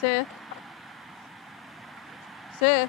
Sir? Sir?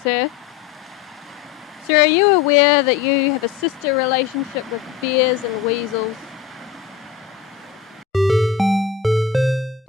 Sir? Sir, are you aware that you have a sister relationship with bears and weasels?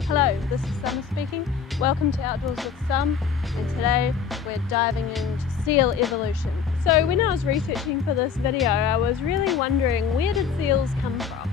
Hello, this is Summer speaking. Welcome to Outdoors with Sum, and today we're diving into seal evolution. So when I was researching for this video, I was really wondering where did seals come from?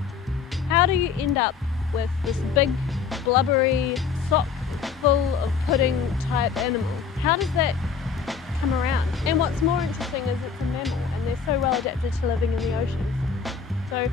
How do you end up with this big, blubbery, sock full of pudding type animal? How does that come around? And what's more interesting is it's a mammal and they're so well adapted to living in the oceans. So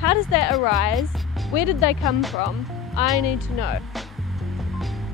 how does that arise? Where did they come from? I need to know.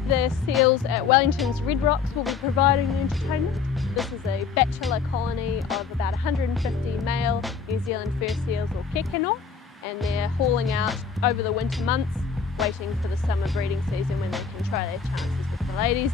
The seals at Wellington's Red Rocks will be providing the entertainment. This is a bachelor colony of about 150 male New Zealand fur seals or kekeno and they're hauling out over the winter months waiting for the summer breeding season when they can try their chances with the ladies.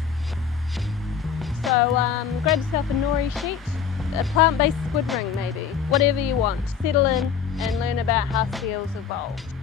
So um, grab yourself a nori sheet, a plant-based squid ring maybe, whatever you want. Settle in and learn about how seals evolved.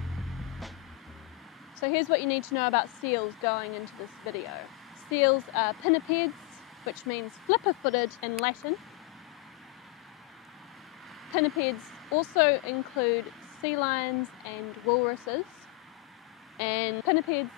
So here's what you need to know about seals going into this video. Seals are pinnipeds, which means flipper-footed in Latin. Pinnipeds also include sea lions and walruses. And pinnipeds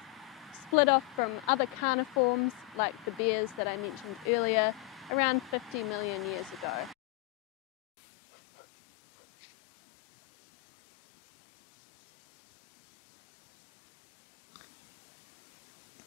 split off from other caniforms like the bears that I mentioned earlier around 50 million years ago.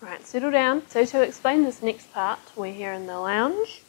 Right, settle down. So to explain this next part, we're here in the lounge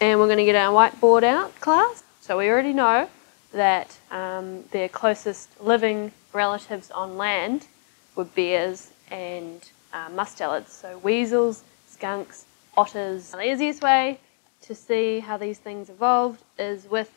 and we're going to get our whiteboard out class. So we already know that um, their closest living relatives on land were bears and uh, mustelids, so weasels, skunks, otters. The easiest way to see how these things evolved is with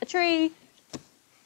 a tree.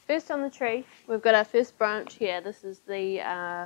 First on the tree, we've got our first branch here. This is the uh,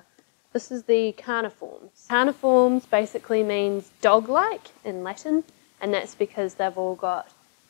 this is the caniforms. Caniforms basically means dog-like in Latin, and that's because they've all got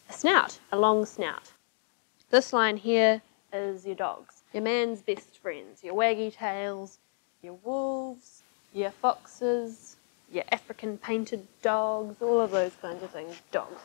a snout, a long snout. This line here is your dogs, your man's best friends, your waggy tails, your wolves, your foxes, your African painted dogs, all of those kinds of things, dogs.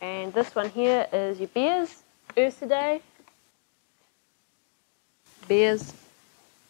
And this one here is your bears, Ursidae, bears,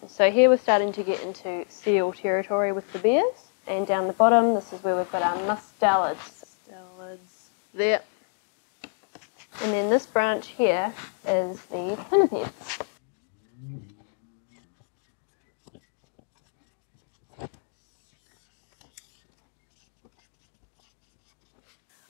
so here we're starting to get into seal territory with the bears. And down the bottom, this is where we've got our mustelids. Mustelids. There. And then this branch here is the pinnipeds.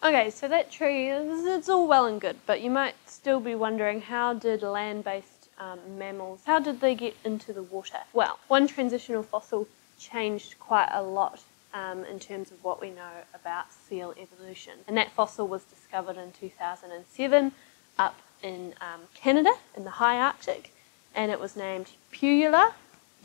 Okay, so that tree, it's all well and good, but you might still be wondering how did land-based um, mammals, how did they get into the water? Well, one transitional fossil changed quite a lot um, in terms of what we know about seal evolution. And that fossil was discovered in 2007 up in um, Canada in the high Arctic and it was named Puijila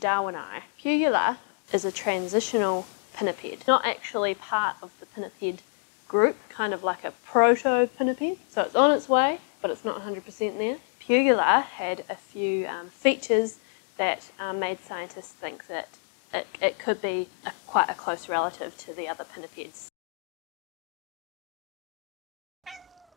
darwini. Puijila is a transitional pinniped, not actually part of the pinniped group, kind of like a proto-pinniped. So it's on its way, but it's not 100% there. Puijila had a few um, features that um, made scientists think that it, it could be a, quite a close relative to the other pinnipeds.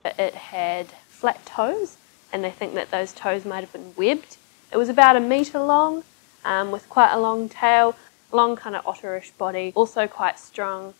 It had flat toes, and they think that those toes might have been webbed. It was about a metre long, um, with quite a long tail, long kind of otterish body, also quite strong,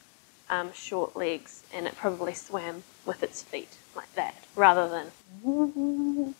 um, short legs, and it probably swam with its feet like that, rather than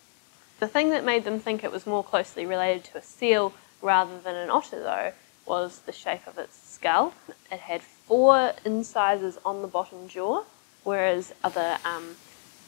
the thing that made them think it was more closely related to a seal rather than an otter, though, was the shape of its skull. It had four incisors on the bottom jaw, whereas other um,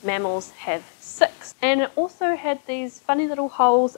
mammals have six. And it also had these funny little holes,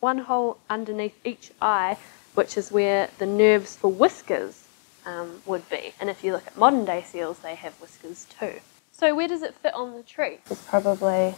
one hole underneath each eye, which is where the nerves for whiskers um, would be. And if you look at modern day seals, they have whiskers too. So where does it fit on the tree? It's probably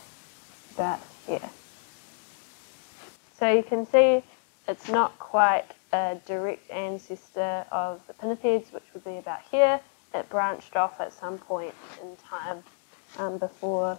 about here. So you can see it's not quite a direct ancestor of the pinnipeds, which would be about here. It branched off at some point in time um, before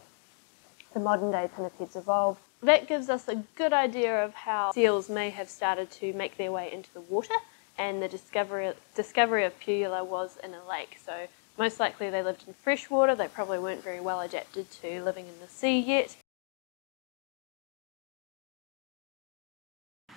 the modern day pinnipeds evolved. that gives us a good idea of how seals may have started to make their way into the water and the discovery, discovery of Puijila was in a lake. So most likely they lived in fresh water, they probably weren't very well adapted to living in the sea yet.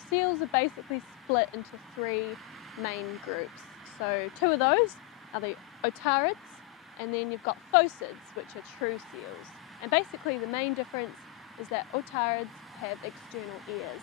Seals are basically split into three main groups. So two of those are the otarids and then you've got phocids which are true seals. And basically the main difference is that otarids have external ears.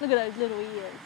Look at those little ears.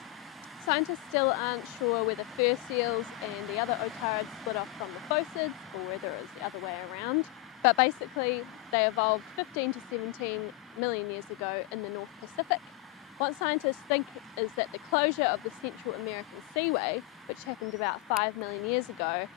Scientists still aren't sure whether fur seals and the other otarids split off from the phocids or whether it was the other way around. But basically, they evolved 15 to 17 million years ago in the North Pacific. What scientists think is that the closure of the Central American Seaway, which happened about 5 million years ago,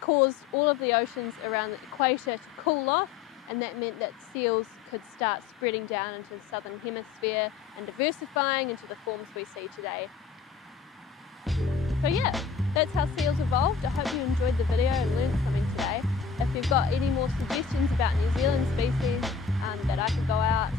caused all of the oceans around the equator to cool off and that meant that seals could start spreading down into the southern hemisphere and diversifying into the forms we see today. So yeah, that's how seals evolved. I hope you enjoyed the video and learned something today. If you've got any more suggestions about New Zealand species um, that I could go out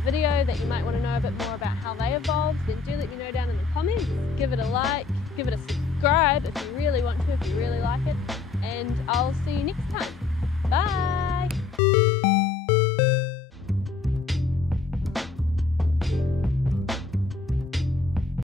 video that you might want to know a bit more about how they evolved, then do let me know down in the comments. Give it a like, give it a subscribe if you really want to, if you really like it, and I'll see you next time. Bye!